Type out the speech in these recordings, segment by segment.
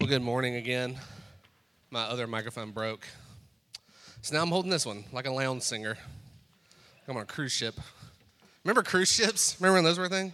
Well, good morning again. My other microphone broke. So now I'm holding this one like a lounge singer. I'm on a cruise ship. Remember cruise ships? Remember when those were a thing?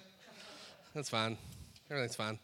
That's fine. Everything's fine.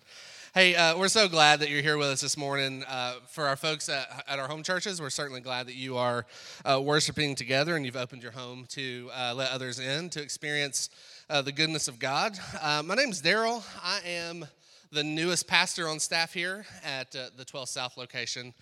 Hey, uh, we're so glad that you're here with us this morning. Uh, for our folks at, at, our home churches, we're certainly glad that you are uh, worshiping together and you've opened your home to uh, let others in to experience uh, the goodness of God. Uh, my name is Daryl. I am the newest pastor on staff here at uh, the 12 South location.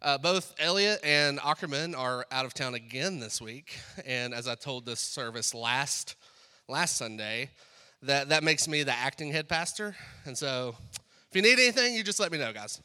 Uh, both Elliot and Ackerman are out of town again this week, and as I told this service last last Sunday, that that makes me the acting head pastor. And so, if you need anything, you just let me know, guys.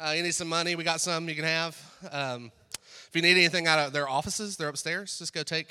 Uh, you need some money? We got some you can have. Um, if you need anything out of their offices, they're upstairs. Just go take,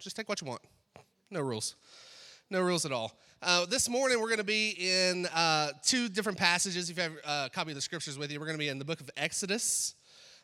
just take what you want. No rules, no rules at all. Uh, this morning, we're going to be in uh, two different passages. If you have uh, a copy of the scriptures with you, we're going to be in the book of Exodus.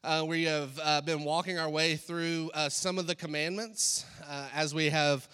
Uh, we have uh, been walking our way through uh, some of the commandments as we have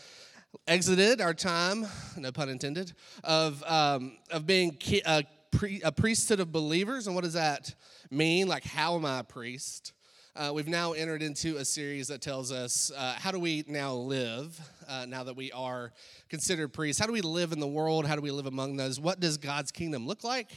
exited our time, no pun intended, of, um, of being a, pre- a priesthood of believers. And what does that mean? Like, how am I a priest? Uh, we've now entered into a series that tells us uh, how do we now live uh, now that we are considered priests? How do we live in the world? How do we live among those? What does God's kingdom look like?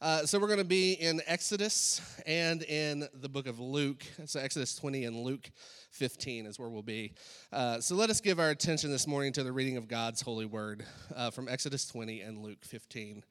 Uh, so we're going to be in Exodus and in the book of Luke. So Exodus 20 and Luke 15 is where we'll be. Uh, so let us give our attention this morning to the reading of God's holy word uh, from Exodus 20 and Luke 15.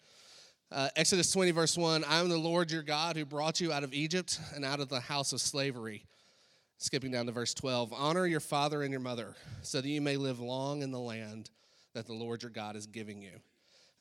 Uh, Exodus 20, verse 1 I am the Lord your God who brought you out of Egypt and out of the house of slavery. Skipping down to verse 12 Honor your father and your mother, so that you may live long in the land that the Lord your God is giving you.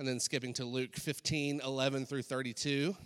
And then skipping to Luke 15, 11 through 32.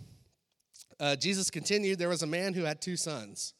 Uh, Jesus continued There was a man who had two sons.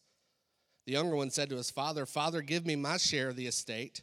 The younger one said to his father, Father, give me my share of the estate.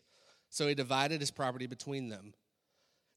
So he divided his property between them.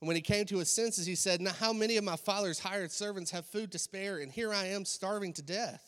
And when he came to his senses, he said, Now, how many of my father's hired servants have food to spare, and here I am starving to death?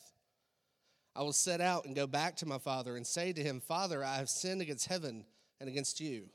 I will set out and go back to my father and say to him, Father, I have sinned against heaven and against you.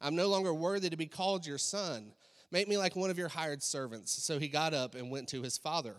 I'm no longer worthy to be called your son. Make me like one of your hired servants. So he got up and went to his father.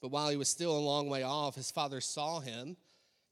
But while he was still a long way off, his father saw him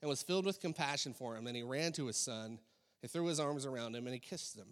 and was filled with compassion for him. And he ran to his son, he threw his arms around him, and he kissed him.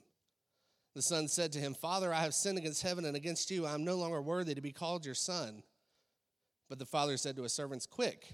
The son said to him, Father, I have sinned against heaven and against you. I am no longer worthy to be called your son. But the father said to his servants, Quick,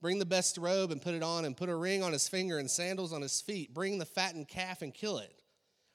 bring the best robe and put it on, and put a ring on his finger and sandals on his feet. Bring the fattened calf and kill it.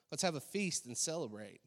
Let's have a feast and celebrate.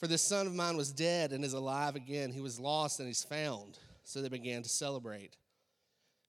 For this son of mine was dead and is alive again. He was lost and he's found. So they began to celebrate.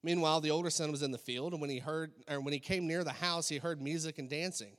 Meanwhile, the older son was in the field, and when he heard, or when he came near the house, he heard music and dancing.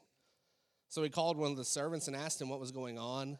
So he called one of the servants and asked him what was going on. The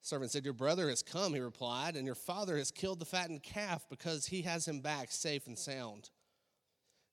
servant said, Your brother has come, he replied, and your father has killed the fattened calf because he has him back safe and sound.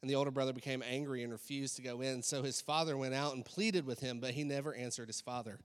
And the older brother became angry and refused to go in. So his father went out and pleaded with him, but he never answered his father.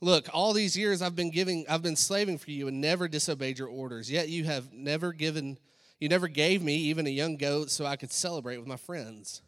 Look, all these years I've been giving, I've been slaving for you and never disobeyed your orders. Yet you have never given, you never gave me even a young goat so I could celebrate with my friends.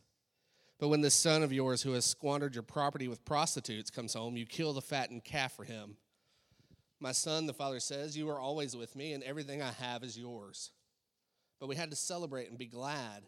But when this son of yours who has squandered your property with prostitutes comes home, you kill the fattened calf for him. My son, the father says, You are always with me, and everything I have is yours. But we had to celebrate and be glad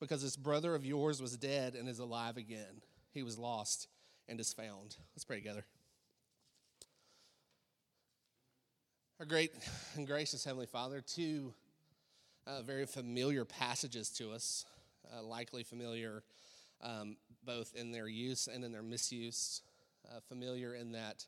because this brother of yours was dead and is alive again. He was lost and is found. Let's pray together. Our great and gracious Heavenly Father, two uh, very familiar passages to us, uh, likely familiar um, both in their use and in their misuse. Uh, familiar in that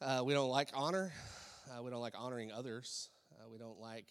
uh, we don't like honor, uh, we don't like honoring others, uh, we don't like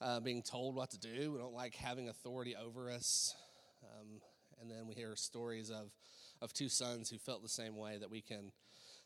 uh, being told what to do, we don't like having authority over us. Um, and then we hear stories of, of two sons who felt the same way that we can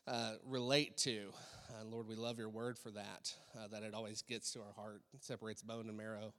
uh, relate to. And Lord, we love your word for that, that it always gets to our heart, separates bone and marrow,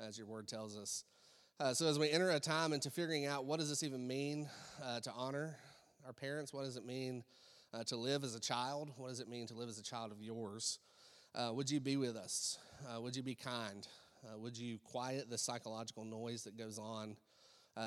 as your word tells us. Uh, so as we enter a time into figuring out what does this even mean uh, to honor our parents, what does it mean uh, to live as a child, what does it mean to live as a child of yours, uh, would you be with us? Uh, would you be kind? Uh, would you quiet the psychological noise that goes on,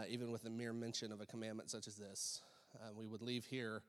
even with the mere mention of a commandment such as this? we would leave here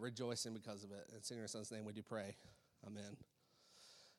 rejoicing because of it. In your son's name, we do pray. Amen.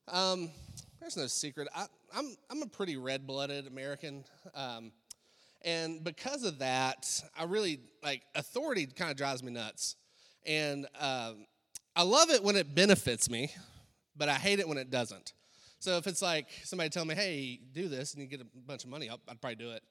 Um, there's no secret. I, am I'm, I'm a pretty red blooded American. Um, and because of that, I really like authority kind of drives me nuts. And um, I love it when it benefits me, but I hate it when it doesn't. So if it's like somebody tell me, hey, do this, and you get a bunch of money, i would probably do it.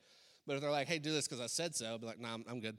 But if they're like, hey, do this because I said so, I'll be like, nah, I'm, I'm good.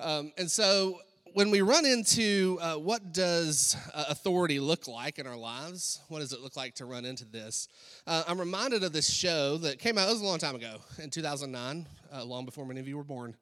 Um, and so when we run into uh, what does uh, authority look like in our lives what does it look like to run into this uh, i'm reminded of this show that came out it was a long time ago in 2009 uh, long before many of you were born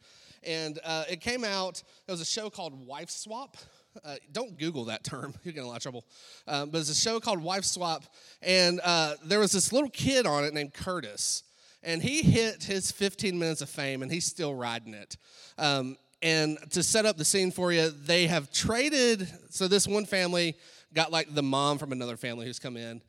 and uh, it came out it was a show called wife swap uh, don't Google that term. You're getting a lot of trouble. Um, but it's a show called Wife Swap, and there was this little kid on it named Curtis, and he hit his 15 minutes of fame, and he's still riding it. Um, and to set up the scene for you, they have traded. So this one family got like the mom from another family who's come in,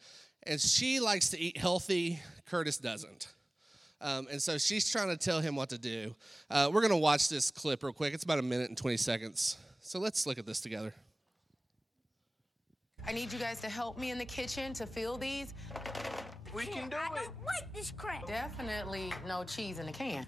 and she likes to eat healthy. Curtis doesn't. Um, and so she's trying to tell him what to do. Uh, we're going to watch this clip real quick. It's about a minute and 20 seconds. So let's look at this together. I need you guys to help me in the kitchen to fill these. We can do I it. I don't like this crap. Definitely no cheese in the can.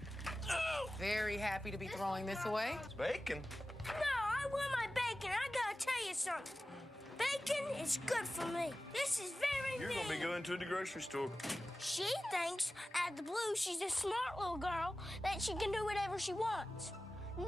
Very happy to be throwing this away. It's bacon. No, I want my bacon. I gotta tell you something. Bacon is good for me. This is very You're mean. gonna be going to the grocery store. She thinks, at the blue, she's a smart little girl that she can do whatever she wants. No,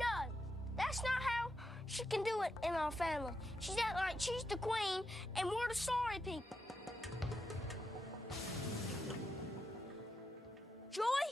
that's not how she can do it in our family. She's act like she's the queen and we're the sorry people. Joy,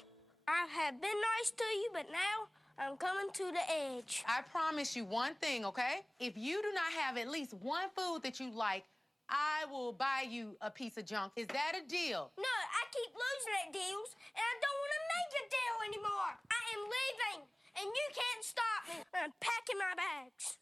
I have been nice to you, but now I'm coming to the edge. I promise you one thing, okay? If you do not have at least one food that you like, I will buy you a piece of junk. Is that a deal? No, I keep losing at deals, and I don't want to make a deal anymore. I am leaving, and you can't stop me. I'm packing my bags.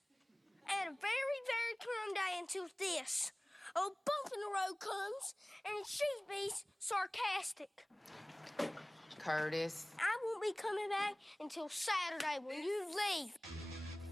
And a very, very calm day until this. A bump in the road comes, and she be sarcastic. Curtis. I won't be coming back until Saturday when you leave.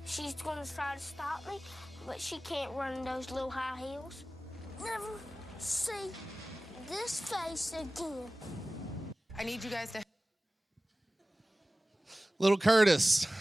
She's gonna try to stop me, but she can't run those little high heels. Never see this face again. I need you guys to. Little Curtis.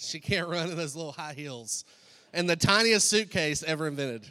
She can't run in those little high heels. And the tiniest suitcase ever invented.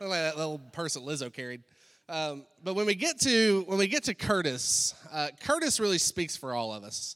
Like that little purse that Lizzo carried. Um, but when we get to when we get to Curtis, uh, Curtis really speaks for all of us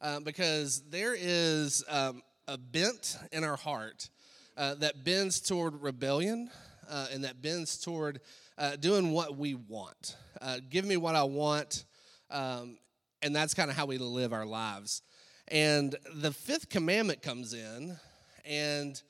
um, because there is um, a bent in our heart uh, that bends toward rebellion uh, and that bends toward uh, doing what we want. Uh, give me what I want, um, and that's kind of how we live our lives. And the fifth commandment comes in, and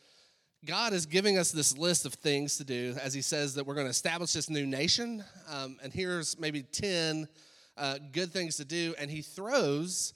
God is giving us this list of things to do as He says that we're going to establish this new nation. Um, and here's maybe 10 uh, good things to do. And He throws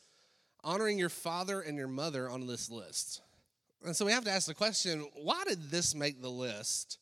honoring your father and your mother on this list. And so we have to ask the question why did this make the list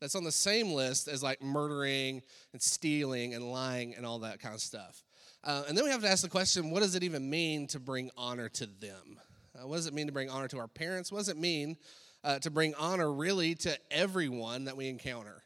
that's on the same list as like murdering and stealing and lying and all that kind of stuff? Uh, and then we have to ask the question what does it even mean to bring honor to them? Uh, what does it mean to bring honor to our parents? What does it mean? uh, to bring honor really to everyone that we encounter.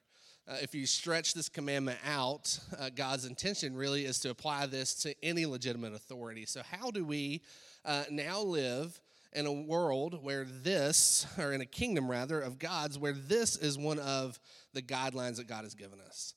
Uh, if you stretch this commandment out, uh, God's intention really is to apply this to any legitimate authority. So, how do we uh, now live in a world where this, or in a kingdom rather, of God's, where this is one of the guidelines that God has given us?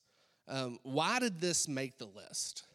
Um, why did this make the list?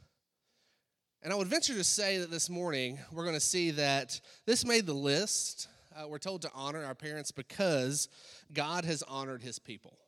And I would venture to say that this morning we're going to see that this made the list uh, we're told to honor our parents because God has honored his people.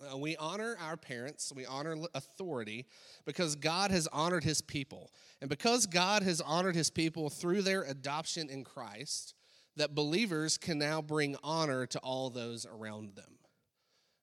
Uh, we honor our parents, we honor authority because God has honored his people. And because God has honored his people through their adoption in Christ, that believers can now bring honor to all those around them.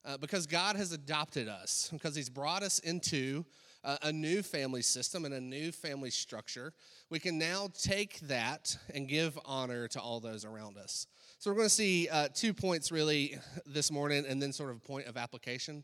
Uh, because God has adopted us, because He's brought us into a new family system and a new family structure, we can now take that and give honor to all those around us. So we're going to see uh, two points really this morning and then sort of a point of application.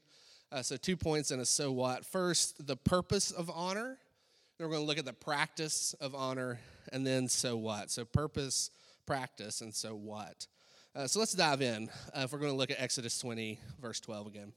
Uh, so, two points and a so what. First, the purpose of honor. Then we're going to look at the practice of honor and then so what. So, purpose, practice, and so what. Uh, so, let's dive in. Uh, if we're going to look at Exodus 20, verse 12 again.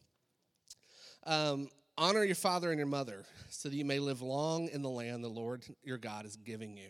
Um, honor your father and your mother so that you may live long in the land the Lord your God is giving you.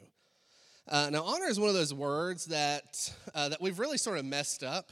Uh, now, honor is one of those words that, uh, that we've really sort of messed up.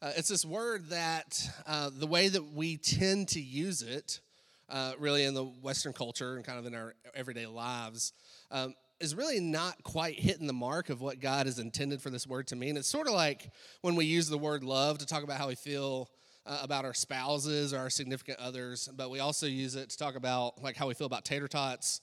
Uh, it's this word that uh, the way that we tend to use it, uh, really in the Western culture and kind of in our everyday lives, um, is really not quite hitting the mark of what God has intended for this word to mean. It's sort of like when we use the word love to talk about how we feel uh, about our spouses or our significant others, but we also use it to talk about like how we feel about tater tots.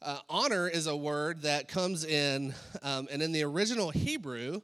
Uh, honor is a word that comes in, um, and in the original Hebrew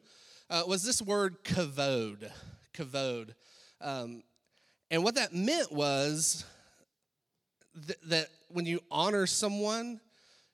uh, was this word kavod kavod. Um, and what that meant was th- that when you honor someone,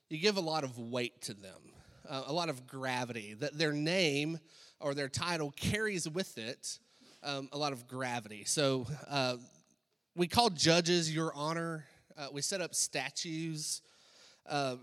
you give a lot of weight to them, uh, a lot of gravity, that their name or their title carries with it um, a lot of gravity. So uh, we call judges your honor. Uh, we set up statues uh,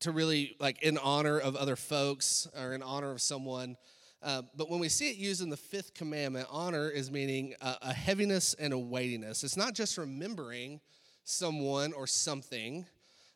to really, like, in honor of other folks or in honor of someone. Uh, but when we see it used in the fifth commandment, honor is meaning a heaviness and a weightiness. It's not just remembering someone or something,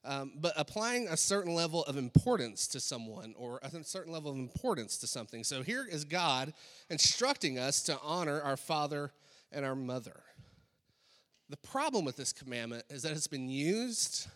um, but applying a certain level of importance to someone or a certain level of importance to something. So here is God instructing us to honor our father and our mother. The problem with this commandment is that it's been used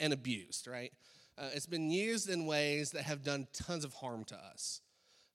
and abused, right? Uh, it's been used in ways that have done tons of harm to us.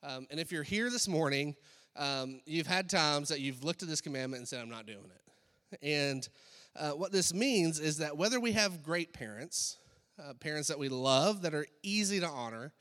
Um, and if you're here this morning, um, you've had times that you've looked at this commandment and said, I'm not doing it. And uh, what this means is that whether we have great parents, uh, parents that we love that are easy to honor,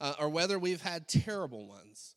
uh, or whether we've had terrible ones,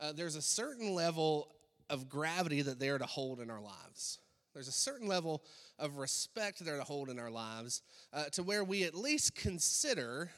uh, there's a certain level of gravity that they're to hold in our lives. There's a certain level of respect they're to hold in our lives uh, to where we at least consider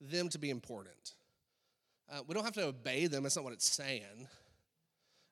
them to be important. Uh, we don't have to obey them, that's not what it's saying.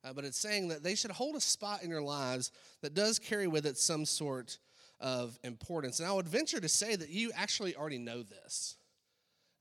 Uh, but it's saying that they should hold a spot in your lives that does carry with it some sort of importance. And I would venture to say that you actually already know this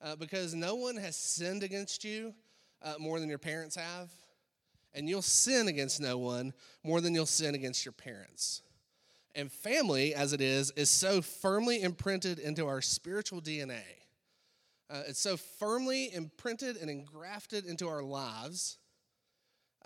uh, because no one has sinned against you uh, more than your parents have. And you'll sin against no one more than you'll sin against your parents. And family, as it is, is so firmly imprinted into our spiritual DNA uh, it's so firmly imprinted and engrafted into our lives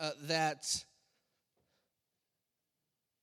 uh, that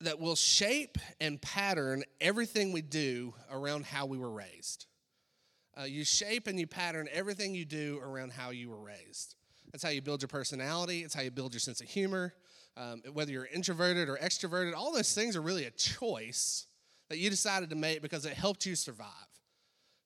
that will shape and pattern everything we do around how we were raised. Uh, you shape and you pattern everything you do around how you were raised. That's how you build your personality. It's how you build your sense of humor. Um, whether you're introverted or extroverted, all those things are really a choice that you decided to make because it helped you survive.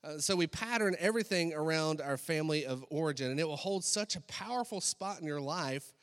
Uh, so we pattern everything around our family of origin, and it will hold such a powerful spot in your life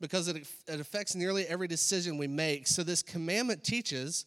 because it, it affects nearly every decision we make. So this commandment teaches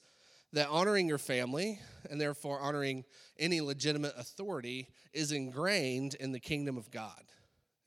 that honoring your family and therefore honoring any legitimate authority is ingrained in the kingdom of God.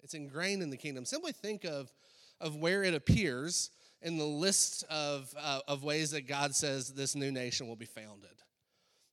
It's ingrained in the kingdom. Simply think of, of where it appears in the list of, uh, of ways that God says this new nation will be founded.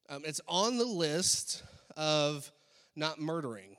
Um, it's on the list of not murdering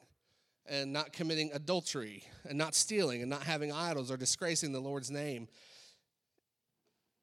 and not committing adultery and not stealing and not having idols or disgracing the Lord's name.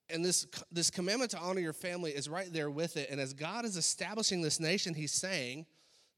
And this, this commandment to honor your family is right there with it. And as God is establishing this nation, He's saying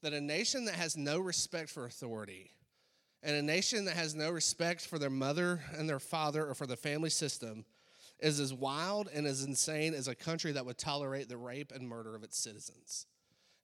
that a nation that has no respect for authority and a nation that has no respect for their mother and their father or for the family system is as wild and as insane as a country that would tolerate the rape and murder of its citizens.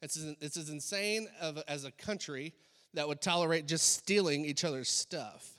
It's as, it's as insane of, as a country that would tolerate just stealing each other's stuff.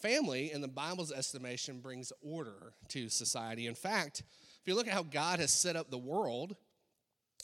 Family, in the Bible's estimation, brings order to society. In fact, if you look at how God has set up the world,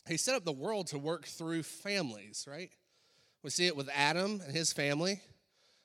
He set up the world to work through families, right? We see it with Adam and his family.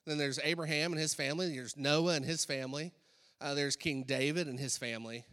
Then there's Abraham and his family. There's Noah and his family. Uh, there's King David and his family.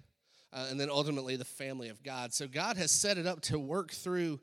Uh, and then ultimately the family of God. So God has set it up to work through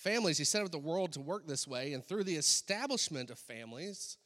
families, He set up the world to work this way. And through the establishment of families,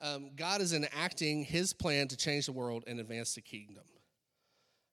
um, God is enacting His plan to change the world and advance the kingdom.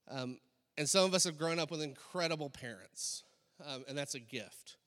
Um, and some of us have grown up with incredible parents, um, and that's a gift.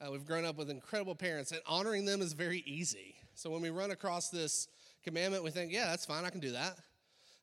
Uh, we've grown up with incredible parents, and honoring them is very easy. So when we run across this commandment, we think, yeah, that's fine, I can do that.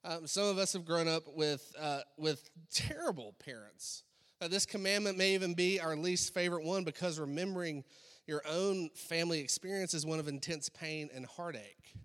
Um, some of us have grown up with, uh, with terrible parents. This commandment may even be our least favorite one because remembering your own family experience is one of intense pain and heartache.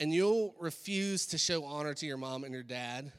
And you'll refuse to show honor to your mom and your dad.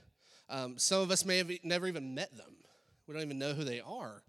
Um, some of us may have never even met them, we don't even know who they are.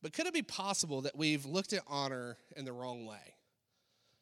But could it be possible that we've looked at honor in the wrong way?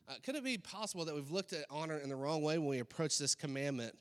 Uh, could it be possible that we've looked at honor in the wrong way when we approach this commandment?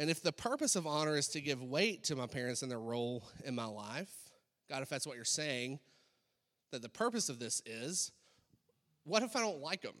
And if the purpose of honor is to give weight to my parents and their role in my life, God, if that's what you're saying, that the purpose of this is, what if I don't like them?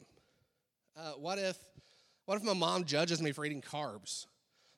Uh, what if, what if my mom judges me for eating carbs?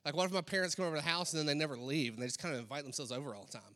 Like, what if my parents come over to the house and then they never leave and they just kind of invite themselves over all the time?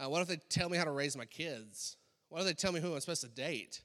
Uh, what if they tell me how to raise my kids? What if they tell me who I'm supposed to date?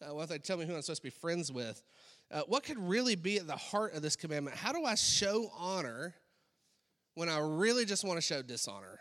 Uh, what if they tell me who I'm supposed to be friends with? Uh, what could really be at the heart of this commandment? How do I show honor when I really just want to show dishonor?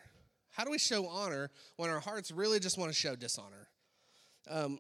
How do we show honor when our hearts really just want to show dishonor? Um,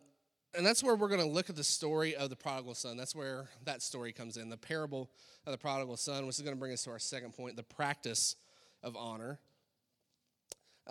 and that's where we're going to look at the story of the prodigal son. That's where that story comes in the parable of the prodigal son, which is going to bring us to our second point the practice of honor.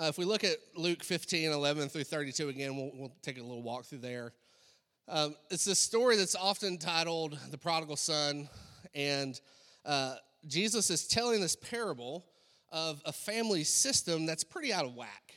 Uh, if we look at Luke 15, 11 through 32 again, we'll, we'll take a little walk through there. Um, it's a story that's often titled The Prodigal Son, and uh, Jesus is telling this parable of a family system that's pretty out of whack.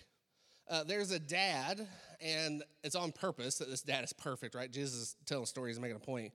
Uh, there's a dad, and it's on purpose that this dad is perfect, right? Jesus is telling stories, making a point.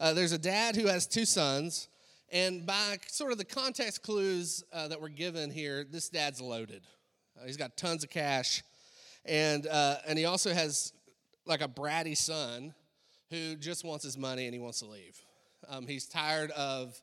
Uh, there's a dad who has two sons, and by sort of the context clues uh, that we're given here, this dad's loaded. Uh, he's got tons of cash, and uh, and he also has like a bratty son who just wants his money and he wants to leave. Um, he's tired of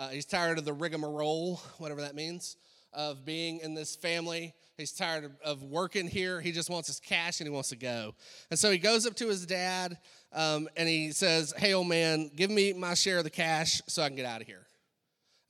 uh, he's tired of the rigmarole, whatever that means, of being in this family. He's tired of, of working here. He just wants his cash and he wants to go. And so he goes up to his dad um, and he says, "Hey, old man, give me my share of the cash so I can get out of here."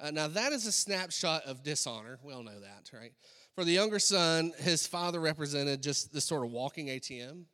Uh, now that is a snapshot of dishonor. We all know that, right? For the younger son, his father represented just this sort of walking ATM.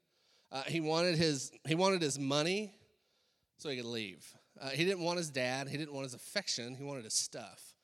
Uh, he wanted his he wanted his money so he could leave. Uh, he didn't want his dad. He didn't want his affection. He wanted his stuff,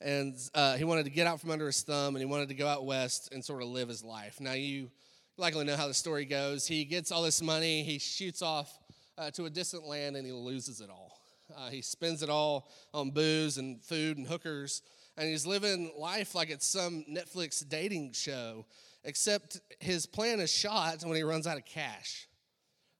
and uh, he wanted to get out from under his thumb, and he wanted to go out west and sort of live his life. Now you likely know how the story goes. He gets all this money. He shoots off uh, to a distant land, and he loses it all. Uh, he spends it all on booze and food and hookers, and he's living life like it's some Netflix dating show except his plan is shot when he runs out of cash.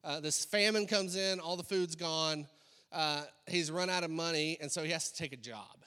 Uh, this famine comes in, all the food's gone. Uh, he's run out of money, and so he has to take a job.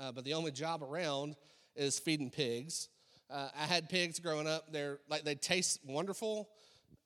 Uh, but the only job around is feeding pigs. Uh, I had pigs growing up. They're like they taste wonderful,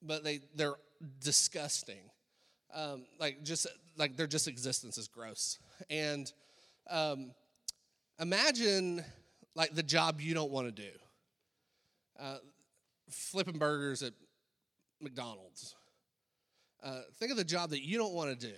but they they're disgusting. Um, like just like their just existence is gross. And um, imagine like the job you don't want to do. Uh, flipping burgers at McDonald's. Uh, think of the job that you don't want to do.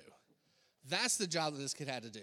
That's the job that this kid had to do.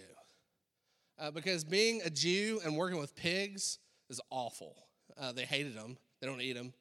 Uh, because being a Jew and working with pigs is awful. Uh, they hated them, they don't eat them,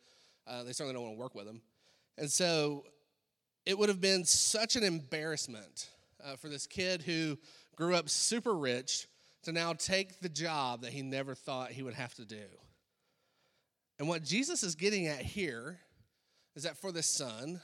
uh, they certainly don't want to work with them. And so it would have been such an embarrassment uh, for this kid who grew up super rich to now take the job that he never thought he would have to do. And what Jesus is getting at here is that for the son,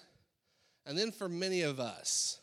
and then for many of us,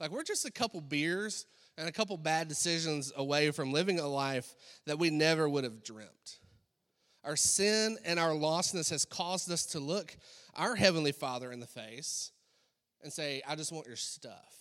like we're just a couple beers and a couple bad decisions away from living a life that we never would have dreamt. Our sin and our lostness has caused us to look our Heavenly Father in the face and say, I just want your stuff.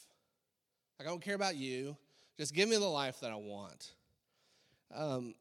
Like, I don't care about you. Just give me the life that I want. Um,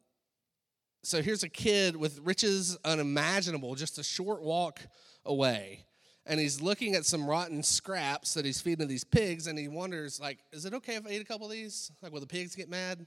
so here's a kid with riches unimaginable, just a short walk away. And he's looking at some rotten scraps that he's feeding to these pigs, and he wonders, like, is it okay if I eat a couple of these? Like, will the pigs get mad?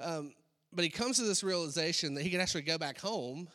Um, but he comes to this realization that he can actually go back home,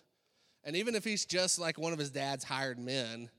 and even if he's just like one of his dad's hired men,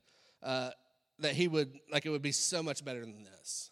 uh, that he would like it would be so much better than this.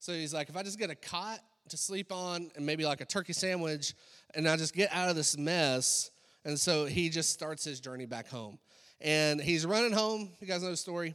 So he's like, if I just get a cot to sleep on and maybe like a turkey sandwich, and I just get out of this mess. And so he just starts his journey back home. And he's running home. You guys know the story?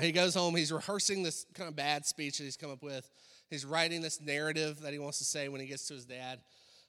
He goes home, he's rehearsing this kind of bad speech that he's come up with. He's writing this narrative that he wants to say when he gets to his dad.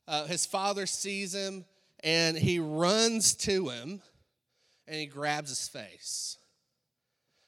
Uh, his father sees him and he runs to him and he grabs his face.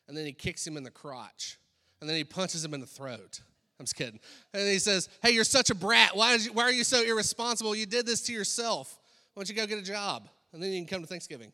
And then he kicks him in the crotch. And then he punches him in the throat. I'm just kidding. And he says, Hey, you're such a brat. Why, you, why are you so irresponsible? You did this to yourself. Why don't you go get a job? And then you can come to Thanksgiving.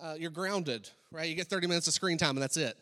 Uh, you're grounded, right? You get 30 minutes of screen time and that's it.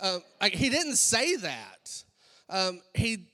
Um, like, he didn't say that. Um, he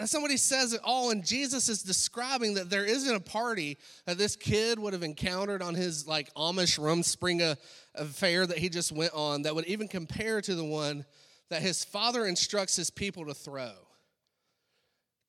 he says at all. And Jesus is describing that there isn't a party that this kid would have encountered on his like Amish Rumspringa affair that he just went on that would even compare to the one that his father instructs his people to throw.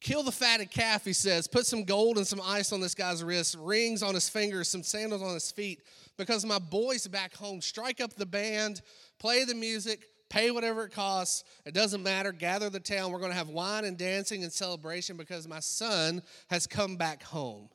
Kill the fatted calf, he says. Put some gold and some ice on this guy's wrist, rings on his fingers, some sandals on his feet, because my boys back home strike up the band, play the music, pay whatever it costs. It doesn't matter. Gather the town. We're going to have wine and dancing and celebration because my son has come back home.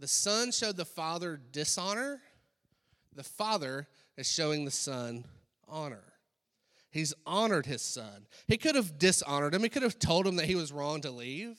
The son showed the father dishonor, the father is showing the son honor. He's honored his son. He could have dishonored him. He could have told him that he was wrong to leave.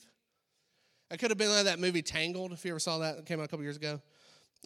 It could have been like that movie Tangled, if you ever saw that. Came out a couple years ago.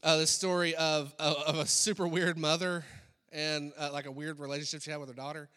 Uh, the story of, of, of a super weird mother and uh, like a weird relationship she had with her daughter.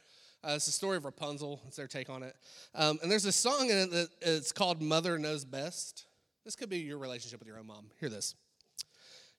Uh, it's the story of Rapunzel. It's their take on it. Um, and there's a song in it that it's called Mother Knows Best. This could be your relationship with your own mom. Hear this.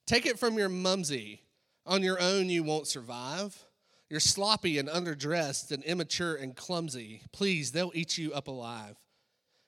Take it from your mumsy. On your own, you won't survive. You're sloppy and underdressed and immature and clumsy. Please, they'll eat you up alive.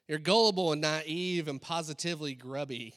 You're gullible and naive and positively grubby,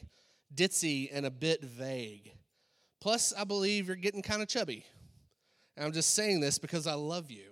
ditzy and a bit vague. Plus, I believe you're getting kind of chubby. And I'm just saying this because I love you.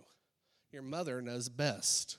Your mother knows best.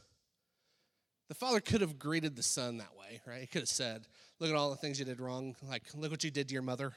The father could have greeted the son that way, right? He could have said, Look at all the things you did wrong. Like, look what you did to your mother.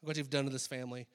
Look what you've done to this family.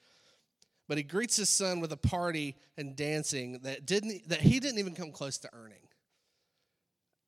But he greets his son with a party and dancing that didn't that he didn't even come close to earning.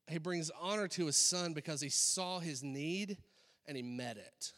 He brings honor to his son because he saw his need and he met it.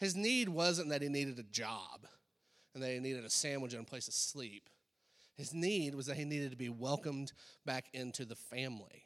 His need wasn't that he needed a job and that he needed a sandwich and a place to sleep. His need was that he needed to be welcomed back into the family,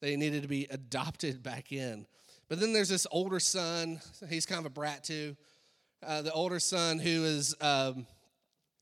that he needed to be adopted back in. But then there's this older son, he's kind of a brat too. Uh, the older son who is, um,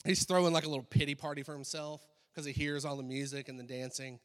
he's throwing like a little pity party for himself because he hears all the music and the dancing.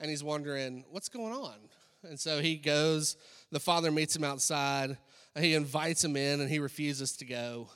And he's wondering, what's going on? And so he goes, the father meets him outside. He invites him in, and he refuses to go.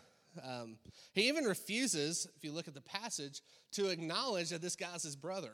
Um, he even refuses, if you look at the passage, to acknowledge that this guy's his brother.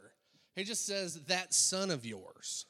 He just says, That son of yours,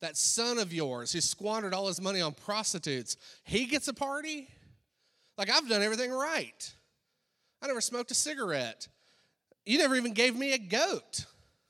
that son of yours who squandered all his money on prostitutes, he gets a party? Like, I've done everything right. I never smoked a cigarette. You never even gave me a goat.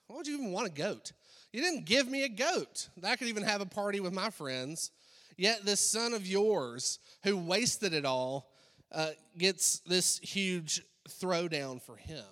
Why would you even want a goat? You didn't give me a goat. I could even have a party with my friends. Yet this son of yours who wasted it all uh, gets this huge throwdown for him.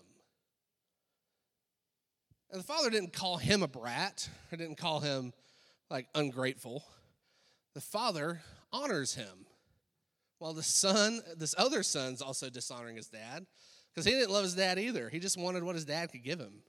And the father didn't call him a brat, or didn't call him like ungrateful. The father honors him. While the son, this other son's also dishonoring his dad because he didn't love his dad either. He just wanted what his dad could give him.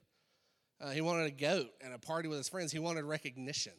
Uh, he wanted a goat and a party with his friends. He wanted recognition.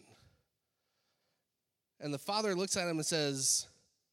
And the father looks at him and says,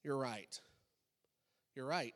You're right. You're right.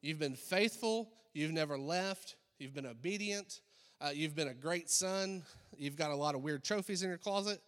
You've been faithful. You've never left. You've been obedient. Uh, you've been a great son. You've got a lot of weird trophies in your closet.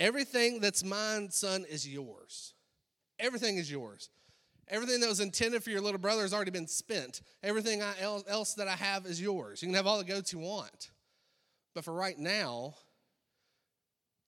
Everything that's mine, son, is yours. Everything is yours. Everything that was intended for your little brother has already been spent. Everything I, else that I have is yours. You can have all the goats you want. But for right now,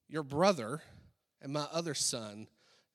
your brother and my other son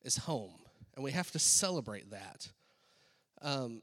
is home. And we have to celebrate that. Um,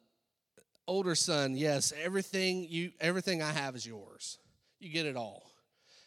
older son, yes, everything you everything I have is yours. You get it all.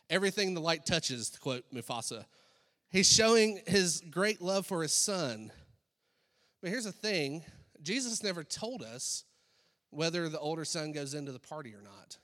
Everything the light touches, to quote Mufasa. He's showing his great love for his son. But here's the thing Jesus never told us whether the older son goes into the party or not.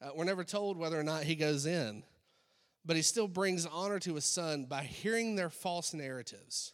Uh, we're never told whether or not he goes in, but he still brings honor to his son by hearing their false narratives.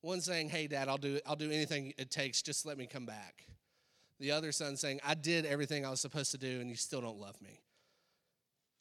One saying, "Hey, Dad, I'll do I'll do anything it takes. Just let me come back." The other son saying, "I did everything I was supposed to do, and you still don't love me."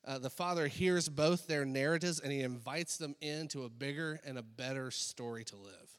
Uh, the father hears both their narratives and he invites them into a bigger and a better story to live.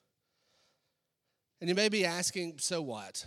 And you may be asking, so what?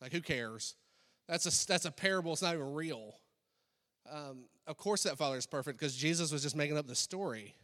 Like, who cares? That's a, that's a parable, it's not even real. Um, of course, that father is perfect because Jesus was just making up the story.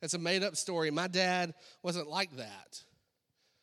It's a made up story. My dad wasn't like that,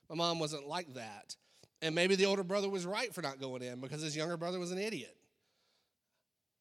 my mom wasn't like that. And maybe the older brother was right for not going in because his younger brother was an idiot.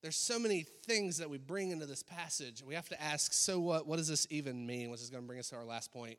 There's so many things that we bring into this passage. We have to ask, so what? What does this even mean? Which is going to bring us to our last point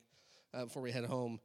uh, before we head home.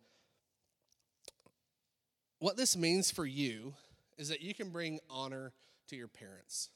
What this means for you is that you can bring honor to your parents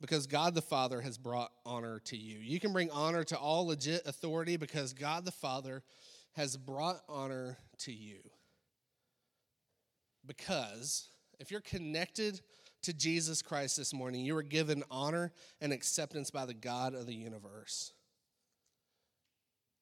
because God the Father has brought honor to you. You can bring honor to all legit authority because God the Father has brought honor to you. Because if you're connected to Jesus Christ this morning, you are given honor and acceptance by the God of the universe.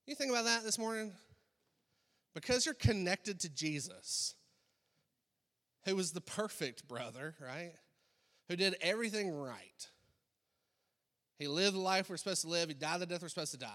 You think about that this morning? Because you're connected to Jesus, who was the perfect brother, right? Who did everything right. He lived the life we're supposed to live, he died the death we're supposed to die.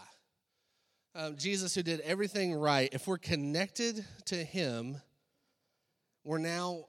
Um, Jesus, who did everything right, if we're connected to him, we're now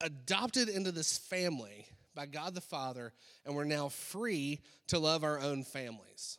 adopted into this family by God the Father, and we're now free to love our own families.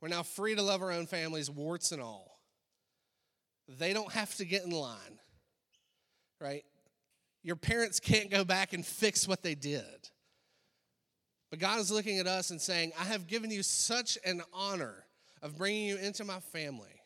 We're now free to love our own families, warts and all. They don't have to get in line, right? Your parents can't go back and fix what they did. But God is looking at us and saying, I have given you such an honor of bringing you into my family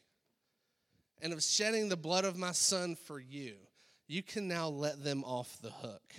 and of shedding the blood of my son for you you can now let them off the hook.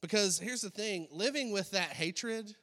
Because here's the thing living with that hatred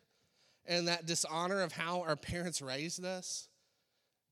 and that dishonor of how our parents raised us,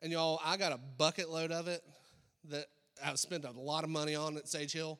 and y'all, I got a bucket load of it that I've spent a lot of money on at Sage Hill.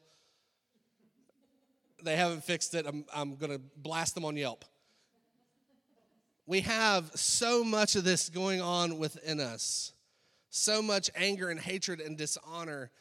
They haven't fixed it. I'm, I'm going to blast them on Yelp. We have so much of this going on within us, so much anger and hatred and dishonor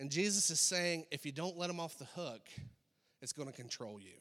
and Jesus is saying, if you don't let them off the hook, it's going to control you.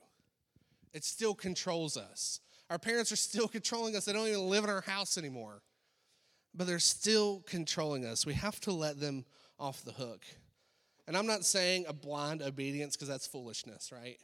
It still controls us. Our parents are still controlling us. They don't even live in our house anymore. But they're still controlling us. We have to let them off the hook. And I'm not saying a blind obedience because that's foolishness, right?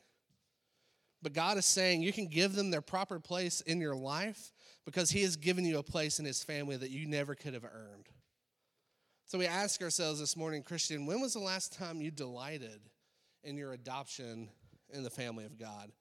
But God is saying you can give them their proper place in your life because He has given you a place in His family that you never could have earned. So we ask ourselves this morning, Christian, when was the last time you delighted in your adoption in the family of God?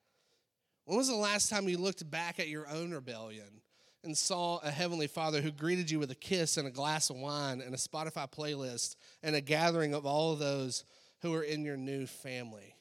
When was the last time you looked back at your own rebellion and saw a heavenly father who greeted you with a kiss and a glass of wine and a Spotify playlist and a gathering of all of those who are in your new family?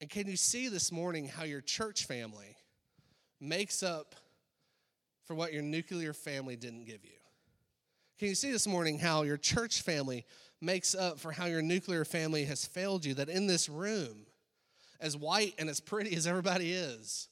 And can you see this morning how your church family makes up for what your nuclear family didn't give you? Can you see this morning how your church family makes up for how your nuclear family has failed you? That in this room, as white and as pretty as everybody is,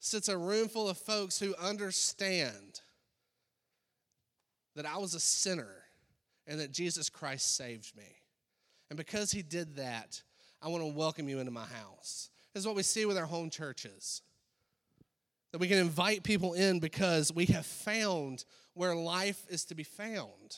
sits a room full of folks who understand that I was a sinner and that Jesus Christ saved me. And because he did that, I want to welcome you into my house. This is what we see with our home churches. That we can invite people in because we have found where life is to be found.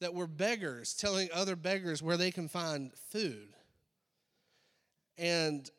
That we're beggars telling other beggars where they can find food. And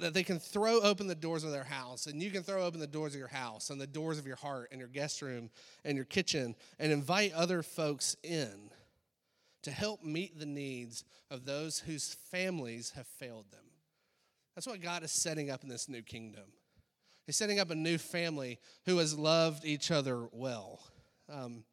that they can throw open the doors of their house, and you can throw open the doors of your house and the doors of your heart and your guest room and your kitchen and invite other folks in to help meet the needs of those whose families have failed them. That's what God is setting up in this new kingdom. He's setting up a new family who has loved each other well. Um,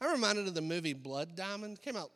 I'm reminded of the movie Blood Diamond. It came out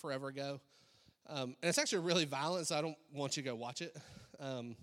forever ago. Um, and it's actually really violent, so I don't want you to go watch it. Um,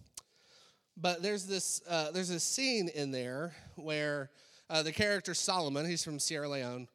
but there's this uh, there's a scene in there where uh, the character Solomon, he's from Sierra Leone,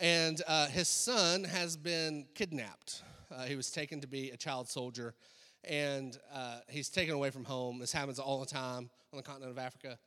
and uh, his son has been kidnapped. Uh, he was taken to be a child soldier, and uh, he's taken away from home. This happens all the time on the continent of Africa.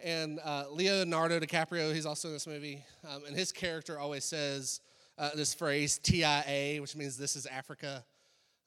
And uh, Leonardo DiCaprio, he's also in this movie, um, and his character always says uh, this phrase TIA, which means this is Africa.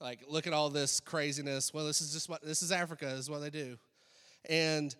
Like, look at all this craziness. Well, this is just what this is Africa, is what they do. And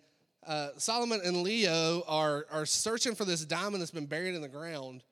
uh, Solomon and Leo are, are searching for this diamond that's been buried in the ground,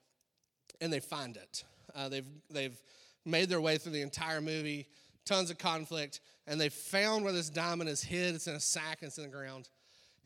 and they find it. Uh, they've, they've made their way through the entire movie, tons of conflict, and they found where this diamond is hid. It's in a sack, it's in the ground.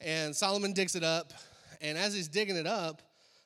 And Solomon digs it up, and as he's digging it up,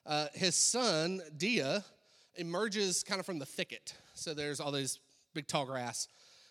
uh, his son, Dia, emerges kind of from the thicket. So there's all these big tall grass.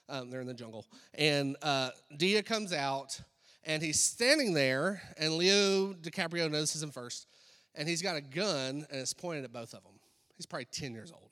Um, they're in the jungle. And uh, Dia comes out, and he's standing there, and Leo DiCaprio notices him first, and he's got a gun, and it's pointed at both of them. He's probably 10 years old.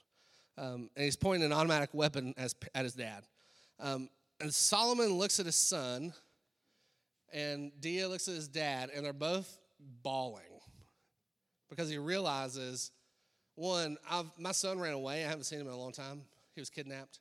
Um, and he's pointing an automatic weapon as, at his dad. Um, and Solomon looks at his son, and Dia looks at his dad, and they're both bawling because he realizes one, I've, my son ran away. I haven't seen him in a long time. He was kidnapped.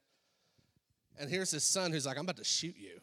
And here's his son who's like, I'm about to shoot you.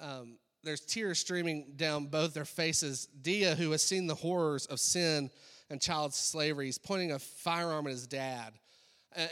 Um, there's tears streaming down both their faces. Dia, who has seen the horrors of sin and child slavery, He's pointing a firearm at his dad.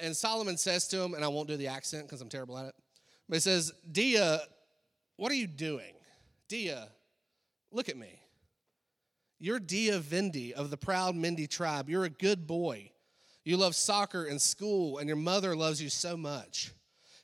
And, Solomon says to him, and I won't do the accent because I'm terrible at it, but he says, Dia, what are you doing? Dia, look at me. You're Dia Vandy of the proud Mende tribe. You're a good boy. You love soccer and school, and your mother loves you so much.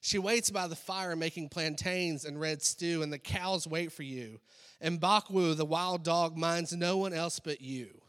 She waits by the fire making plantains and red stew, and the cows wait for you. And Bakwu, the wild dog, minds no one else but you.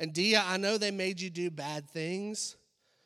And Dia, I know they made you do bad things,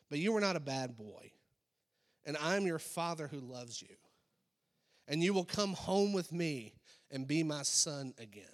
but you were not a bad boy. And I'm your father who loves you. And you will come home with me and be my son again.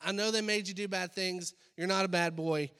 I know they made you do bad things. You're not a bad boy.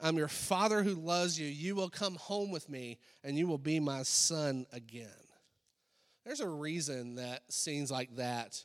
I'm your father who loves you. You will come home with me and you will be my son again. There's a reason that scenes like that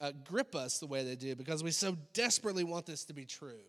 uh, grip us the way they do because we so desperately want this to be true.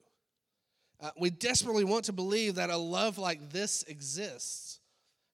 Uh, we desperately want to believe that a love like this exists.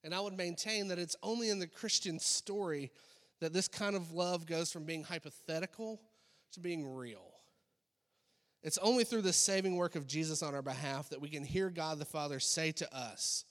And I would maintain that it's only in the Christian story that this kind of love goes from being hypothetical to being real. It's only through the saving work of Jesus on our behalf that we can hear God the Father say to us,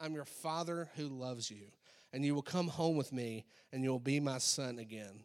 I'm your Father who loves you, and you will come home with me, and you will be my son again.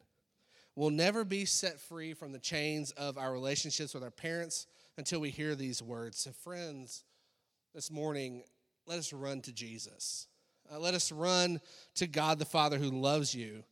We'll never be set free from the chains of our relationships with our parents until we hear these words. So, friends, this morning, let us run to Jesus. Uh, let us run to God the Father who loves you,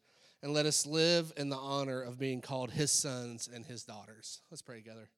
and let us live in the honor of being called his sons and his daughters. Let's pray together.